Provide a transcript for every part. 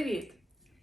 Привіт!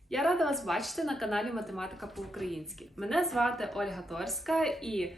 Я рада вас бачити на каналі Математика по-українськи. Мене звати Ольга Торська, і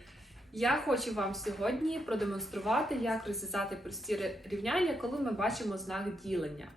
я хочу вам сьогодні продемонструвати, як розв'язати прості рівняння, коли ми бачимо знак ділення.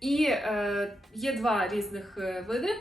І е, є два різних е, види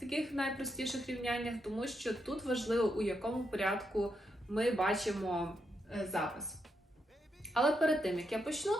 таких найпростіших рівняннях, тому що тут важливо, у якому порядку ми бачимо е, запис. Але перед тим як я почну,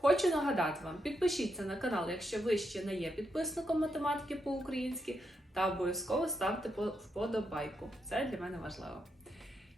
хочу нагадати вам: підпишіться на канал, якщо ви ще не є підписником математики по-українськи, та обов'язково ставте вподобайку. Це для мене важливо.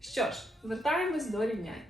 Що ж, вертаємось до рівнянь.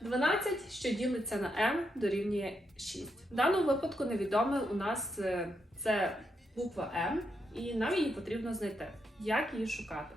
12, що ділиться на m, дорівнює 6. В даному випадку невідоме у нас е, це буква m, і нам її потрібно знайти. Як її шукати?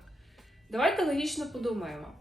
Давайте логічно подумаємо.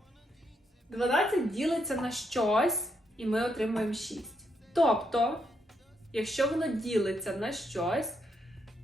12 ділиться на щось, і ми отримуємо 6. Тобто, якщо воно ділиться на щось,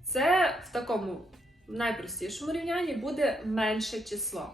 це в такому найпростішому рівнянні буде менше число.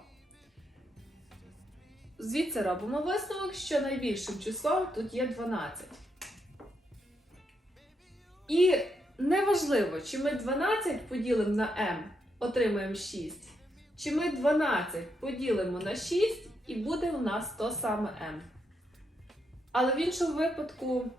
Звідси робимо висновок, що найбільшим числом тут є 12. І неважливо, чи ми 12 поділимо на m, отримаємо 6, чи ми 12 поділимо на 6 і буде у нас то саме m. Але в іншому випадку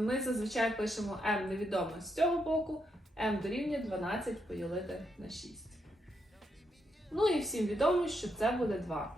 ми зазвичай пишемо m невідоме з цього боку, m дорівнює 12 поділити на 6. Ну і всім відомо, що це буде 2.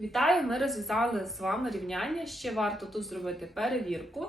Вітаю! Ми розв'язали з вами рівняння. Ще варто тут зробити перевірку.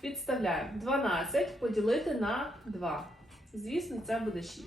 Підставляємо 12 поділити на 2. Звісно, це буде 6.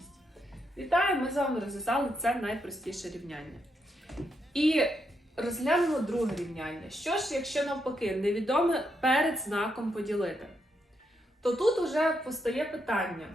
Вітаю! Ми з вами розв'язали це найпростіше рівняння. І розглянемо друге рівняння. Що ж, якщо навпаки невідоме перед знаком поділити? То тут вже постає питання.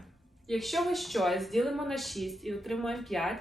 Якщо ми щось ділимо на 6 і отримуємо 5,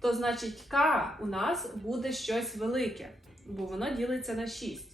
то значить k у нас буде щось велике, бо воно ділиться на 6.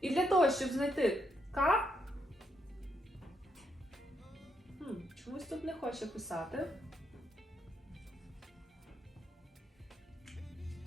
І для того, щоб знайти хм, чомусь тут не хоче писати.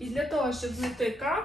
І для того, щоб знайти k,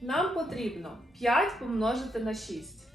нам потрібно 5 помножити на 6.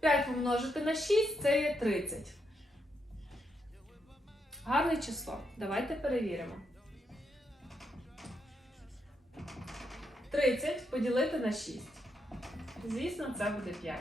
5 помножити на 6 це є 30. Гарне число. Давайте перевіримо. 30 поділити на 6. Звісно, це буде 5.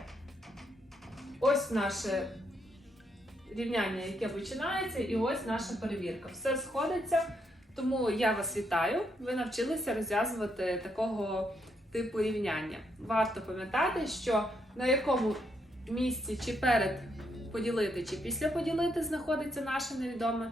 Ось наше рівняння, яке починається, і ось наша перевірка. Все сходиться. Тому я вас вітаю. Ви навчилися розв'язувати такого типу рівняння. Варто пам'ятати, що на якому місці чи перед поділити, чи після поділити знаходиться наше невідоме,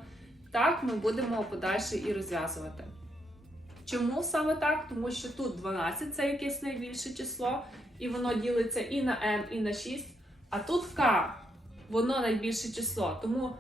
так ми будемо подальше і розв'язувати. Чому саме так? Тому що тут 12 це якесь найбільше число, і воно ділиться і на m, і на 6, а тут k, воно найбільше число. Тому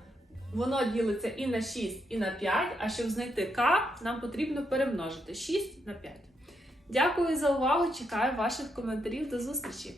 воно ділиться і на 6, і на 5, а щоб знайти К, нам потрібно перемножити 6 на 5. Дякую за увагу! Чекаю ваших коментарів. До зустрічі!